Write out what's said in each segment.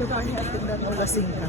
lugar ni Atindan o lasing ka.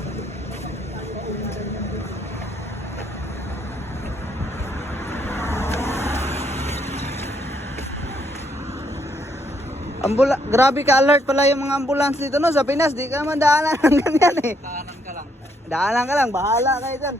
Ambula grabe ka alert pala yung mga ambulance dito no sa Pinas. Di ka man daanan ng ganyan eh. Daanan ka lang. Daanan ka lang, bahala kayo dyan.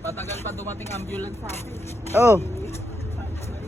Patagal pa dumating ambulance sa atin. Oh,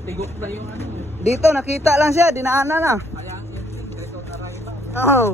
Tigok na yung ano. dito nakita lang siya, dinaanan na. Ba? Oh.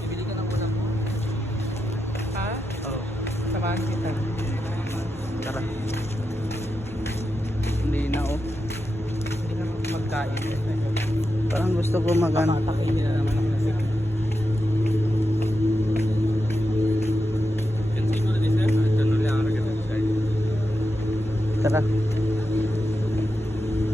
Bibili ka ng ulam mo. Ha? Oo. Samahan kita. Tara. Hindi na oh. Hindi na magkain. Parang gusto ko mag ano. Papatakin nila naman ako na sige.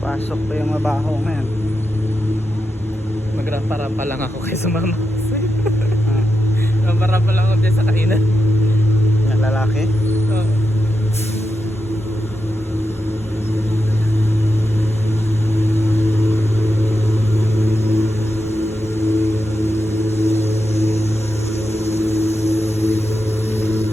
Pasok pa yung mabaho ngayon. Magrampa-rampa lang ako kay sumama. Rampa-rampa lang ako dyan sa kainan. Yung lalaki. Oo.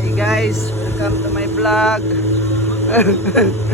Hey guys, welcome to my vlog.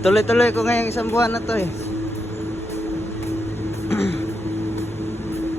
Tuloy-tuloy ko ngayong isang buwan na to eh.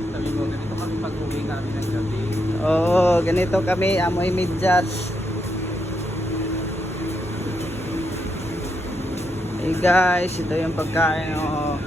Sabi mo, ganito kami pag uwi kami ng gabi. Oo, ganito kami, amoy medyas. Hey guys, ito yung pagkain. Oh.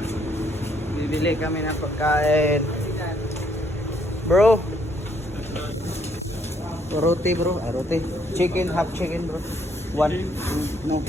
Bibili kami ng pagkain. Bro. Roti bro, ah, roti. Chicken, half chicken bro. One. No.